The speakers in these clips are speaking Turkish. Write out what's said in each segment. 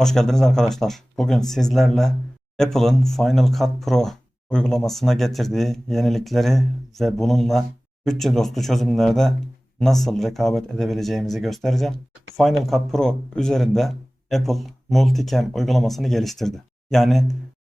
Hoş geldiniz arkadaşlar. Bugün sizlerle Apple'ın Final Cut Pro uygulamasına getirdiği yenilikleri ve bununla bütçe dostu çözümlerde nasıl rekabet edebileceğimizi göstereceğim. Final Cut Pro üzerinde Apple Multicam uygulamasını geliştirdi. Yani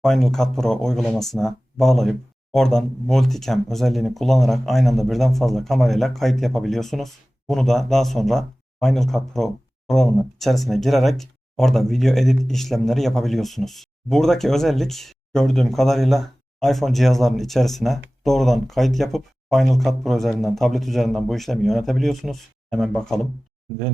Final Cut Pro uygulamasına bağlayıp oradan Multicam özelliğini kullanarak aynı anda birden fazla kamerayla kayıt yapabiliyorsunuz. Bunu da daha sonra Final Cut Pro programının içerisine girerek Orada video edit işlemleri yapabiliyorsunuz. Buradaki özellik gördüğüm kadarıyla iPhone cihazlarının içerisine doğrudan kayıt yapıp Final Cut Pro üzerinden, tablet üzerinden bu işlemi yönetebiliyorsunuz. Hemen bakalım. Şimdi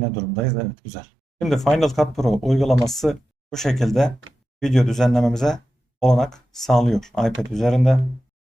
ne durumdayız? Evet güzel. Şimdi Final Cut Pro uygulaması bu şekilde video düzenlememize olanak sağlıyor iPad üzerinde.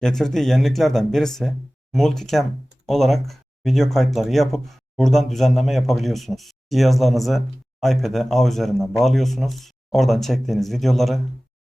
Getirdiği yeniliklerden birisi multicam olarak video kayıtları yapıp buradan düzenleme yapabiliyorsunuz. Cihazlarınızı iPad'e A üzerinden bağlıyorsunuz. Oradan çektiğiniz videoları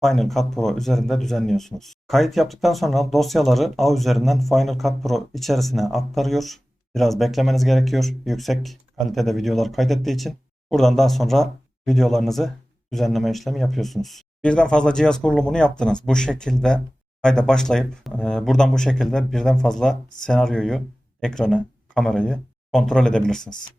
Final Cut Pro üzerinde düzenliyorsunuz. Kayıt yaptıktan sonra dosyaları A üzerinden Final Cut Pro içerisine aktarıyor. Biraz beklemeniz gerekiyor. Yüksek kalitede videolar kaydettiği için. Buradan daha sonra videolarınızı düzenleme işlemi yapıyorsunuz. Birden fazla cihaz kurulumunu yaptınız. Bu şekilde kayda başlayıp e, buradan bu şekilde birden fazla senaryoyu, ekranı, kamerayı kontrol edebilirsiniz.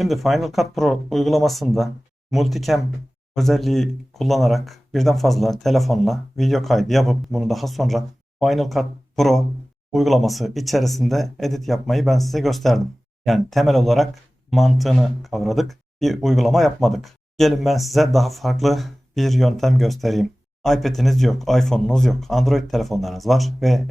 Şimdi Final Cut Pro uygulamasında Multicam özelliği kullanarak birden fazla telefonla video kaydı yapıp bunu daha sonra Final Cut Pro uygulaması içerisinde edit yapmayı ben size gösterdim. Yani temel olarak mantığını kavradık. Bir uygulama yapmadık. Gelin ben size daha farklı bir yöntem göstereyim. iPad'iniz yok, iPhone'unuz yok, Android telefonlarınız var ve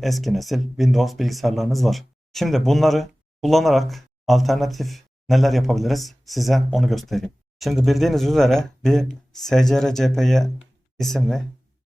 eski nesil Windows bilgisayarlarınız var. Şimdi bunları kullanarak alternatif neler yapabiliriz size onu göstereyim. Şimdi bildiğiniz üzere bir SCRCPY isimli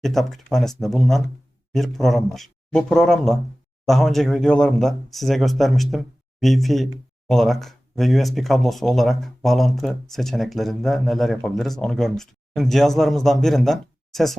kitap kütüphanesinde bulunan bir program var. Bu programla daha önceki videolarımda size göstermiştim. Wi-Fi olarak ve USB kablosu olarak bağlantı seçeneklerinde neler yapabiliriz onu görmüştük. Şimdi cihazlarımızdan birinden ses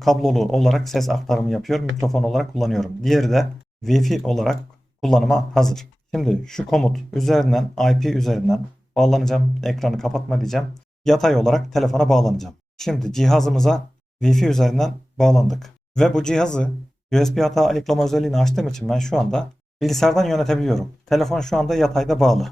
kablolu olarak ses aktarımı yapıyorum. Mikrofon olarak kullanıyorum. Diğeri de Wi-Fi olarak kullanıma hazır. Şimdi şu komut üzerinden IP üzerinden bağlanacağım. Ekranı kapatma diyeceğim. Yatay olarak telefona bağlanacağım. Şimdi cihazımıza Wi-Fi üzerinden bağlandık. Ve bu cihazı USB hata ayıklama özelliğini açtığım için ben şu anda bilgisayardan yönetebiliyorum. Telefon şu anda yatayda bağlı.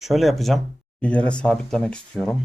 Şöyle yapacağım. Bir yere sabitlemek istiyorum.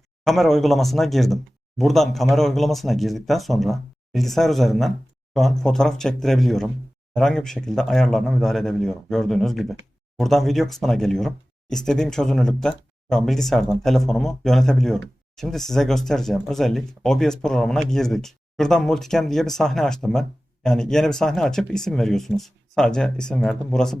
Kamera uygulamasına girdim. Buradan kamera uygulamasına girdikten sonra bilgisayar üzerinden şu an fotoğraf çektirebiliyorum. Herhangi bir şekilde ayarlarına müdahale edebiliyorum. Gördüğünüz gibi. Buradan video kısmına geliyorum. İstediğim çözünürlükte şu an bilgisayardan telefonumu yönetebiliyorum. Şimdi size göstereceğim özellik OBS programına girdik. Şuradan Multicam diye bir sahne açtım ben. Yani yeni bir sahne açıp isim veriyorsunuz. Sadece isim verdim. Burası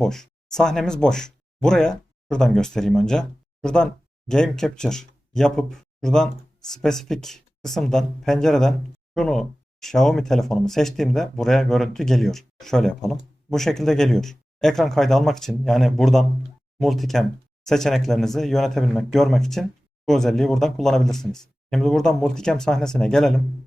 boş. Sahnemiz boş. Buraya şuradan göstereyim önce. Şuradan Game Capture yapıp şuradan spesifik kısımdan pencereden şunu Xiaomi telefonumu seçtiğimde buraya görüntü geliyor. Şöyle yapalım. Bu şekilde geliyor. Ekran kaydı almak için yani buradan multicam seçeneklerinizi yönetebilmek, görmek için bu özelliği buradan kullanabilirsiniz. Şimdi buradan multicam sahnesine gelelim.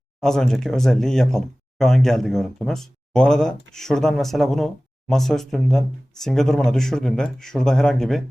Az önceki özelliği yapalım. Şu an geldi görüntümüz. Bu arada şuradan mesela bunu masa üstünden simge durumuna düşürdüğünde şurada herhangi bir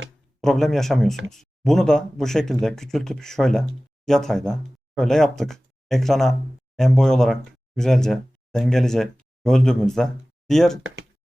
problem yaşamıyorsunuz. Bunu da bu şekilde küçültüp şöyle yatayda şöyle yaptık. Ekrana en boy olarak güzelce dengelice böldüğümüzde diğer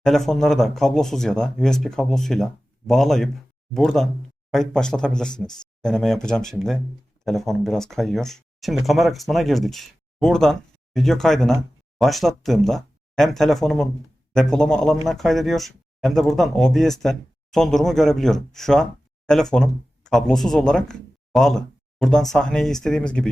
telefonları da kablosuz ya da USB kablosuyla bağlayıp buradan kayıt başlatabilirsiniz. Deneme yapacağım şimdi. Telefonum biraz kayıyor. Şimdi kamera kısmına girdik. Buradan video kaydına başlattığımda hem telefonumun depolama alanına kaydediyor hem de buradan OBS'ten son durumu görebiliyorum. Şu an telefonum kablosuz olarak bağlı. Buradan sahneyi istediğimiz gibi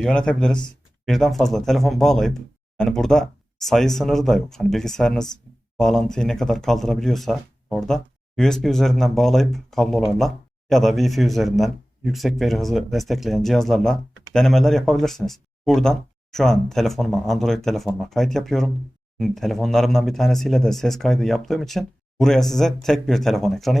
yönetebiliriz. Birden fazla telefon bağlayıp yani burada sayı sınırı da yok. Hani bilgisayarınız bağlantıyı ne kadar kaldırabiliyorsa orada USB üzerinden bağlayıp kablolarla ya da Wi-Fi üzerinden yüksek veri hızı destekleyen cihazlarla denemeler yapabilirsiniz. Buradan şu an telefonuma, Android telefonuma kayıt yapıyorum. Şimdi telefonlarımdan bir tanesiyle de ses kaydı yaptığım için buraya size tek bir telefon ekranı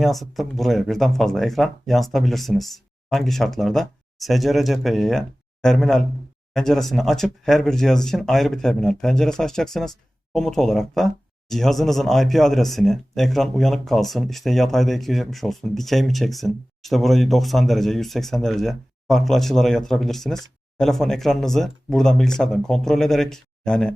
yansıttım. Buraya birden fazla ekran yansıtabilirsiniz. Hangi şartlarda? SCRCP'ye terminal penceresini açıp her bir cihaz için ayrı bir terminal penceresi açacaksınız. Komut olarak da cihazınızın IP adresini ekran uyanık kalsın, işte yatayda 270 olsun, dikey mi çeksin, işte burayı 90 derece, 180 derece farklı açılara yatırabilirsiniz. telefon ekranınızı buradan bilgisayardan kontrol ederek yani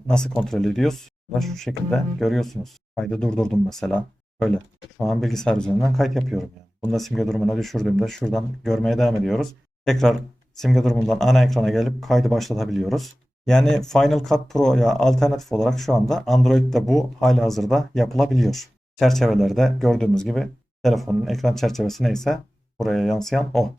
nasıl kontrol ediyoruz? Da şu şekilde görüyorsunuz. Kaydı durdurdum mesela. Böyle. Şu an bilgisayar üzerinden kayıt yapıyorum yani. Bunda simge durumuna düşürdüğümde şuradan görmeye devam ediyoruz. Tekrar simge durumundan ana ekrana gelip kaydı başlatabiliyoruz. Yani Final Cut Pro'ya alternatif olarak şu anda Android'de bu hali hazırda yapılabiliyor. Çerçevelerde gördüğümüz gibi telefonun ekran çerçevesi neyse buraya yansıyan o.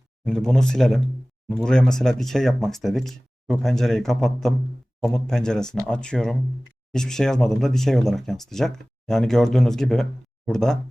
Şimdi bunu silelim. Buraya mesela dikey yapmak istedik. Bu pencereyi kapattım. Komut penceresini açıyorum. Hiçbir şey yazmadığımda dikey olarak yansıtacak. Yani gördüğünüz gibi burada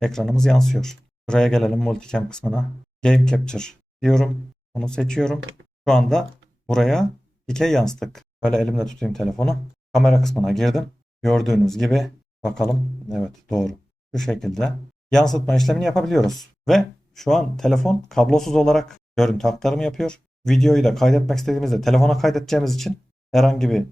ekranımız yansıyor. Buraya gelelim multicam kısmına. Game Capture diyorum. Bunu seçiyorum. Şu anda buraya dikey yansıttık. Böyle elimde tutayım telefonu. Kamera kısmına girdim. Gördüğünüz gibi bakalım. Evet doğru. Şu şekilde yansıtma işlemini yapabiliyoruz. Ve şu an telefon kablosuz olarak görüntü aktarımı yapıyor. Videoyu da kaydetmek istediğimizde telefona kaydedeceğimiz için herhangi bir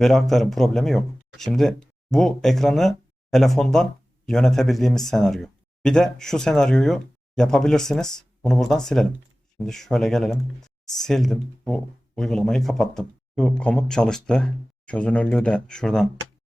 veri aktarım problemi yok. Şimdi bu ekranı telefondan yönetebildiğimiz senaryo. Bir de şu senaryoyu yapabilirsiniz. Bunu buradan silelim. Şimdi şöyle gelelim. Sildim. Bu uygulamayı kapattım. Şu komut çalıştı. Çözünürlüğü de şuradan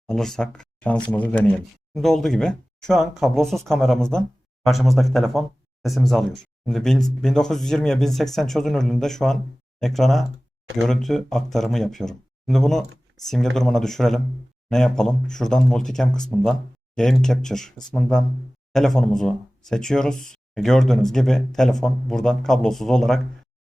alırsak şansımızı deneyelim. Şimdi olduğu gibi şu an kablosuz kameramızdan karşımızdaki telefon sesimizi alıyor. Şimdi 1000 1920'ye 1080 çözünürlüğünde şu an ekrana görüntü aktarımı yapıyorum. Şimdi bunu simge durumuna düşürelim. Ne yapalım? Şuradan multicam kısmından Game Capture kısmından telefonumuzu seçiyoruz. Gördüğünüz gibi telefon buradan kablosuz olarak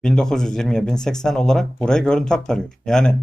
1920'ye 1080 olarak buraya görüntü aktarıyor. Yani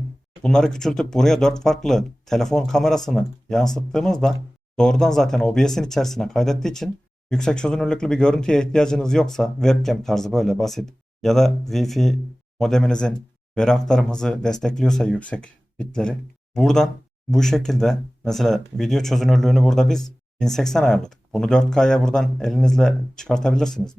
bunları küçültüp buraya 4 farklı telefon kamerasını yansıttığımızda doğrudan zaten OBS'in içerisine kaydettiği için yüksek çözünürlüklü bir görüntüye ihtiyacınız yoksa webcam tarzı böyle basit ya da Wi-Fi modeminizin veri aktarım hızı destekliyorsa yüksek bitleri buradan bu şekilde mesela video çözünürlüğünü burada biz 1080 ayarladık. Bunu 4K'ya buradan elinizle çıkartabilirsiniz.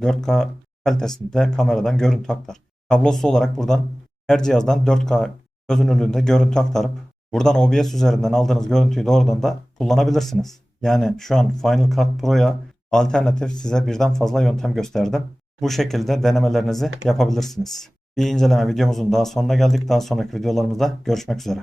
4K kalitesinde kameradan görüntü aktar. Kablosuz olarak buradan her cihazdan 4K çözünürlüğünde görüntü aktarıp buradan OBS üzerinden aldığınız görüntüyü doğrudan da kullanabilirsiniz. Yani şu an Final Cut Pro'ya alternatif size birden fazla yöntem gösterdim. Bu şekilde denemelerinizi yapabilirsiniz. Bir inceleme videomuzun daha sonuna geldik. Daha sonraki videolarımızda görüşmek üzere.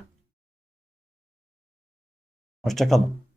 Hoşçakalın.